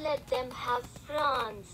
Let them have France.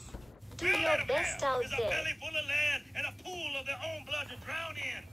Do your best out There's a there. belly full of land and a pool of their own blood to drown in.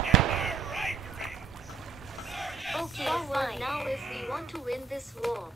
And they're right, friends. Okay, fine. Now if we want to win this war,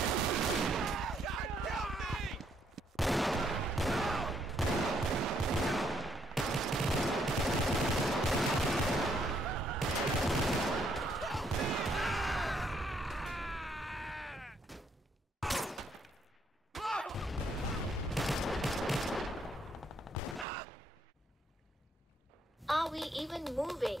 we even moving?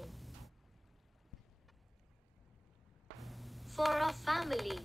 For our family.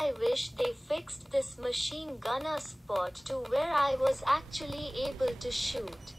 I wish they fixed this machine gunner spot to where I was actually able to shoot.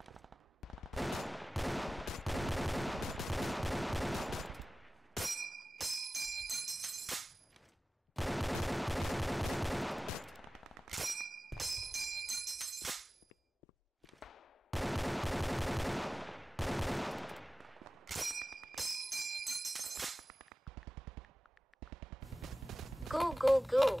Go, go.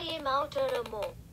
I am outer Ramo. Ich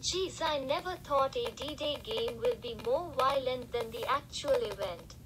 Geez, I never thought a D-Day game will be more violent than the actual event.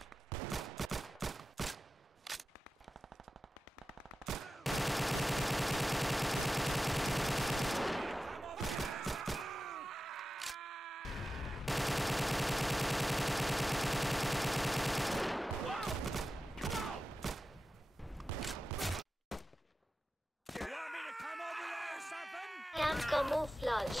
Camouflaged.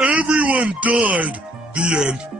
Everyone died. The end.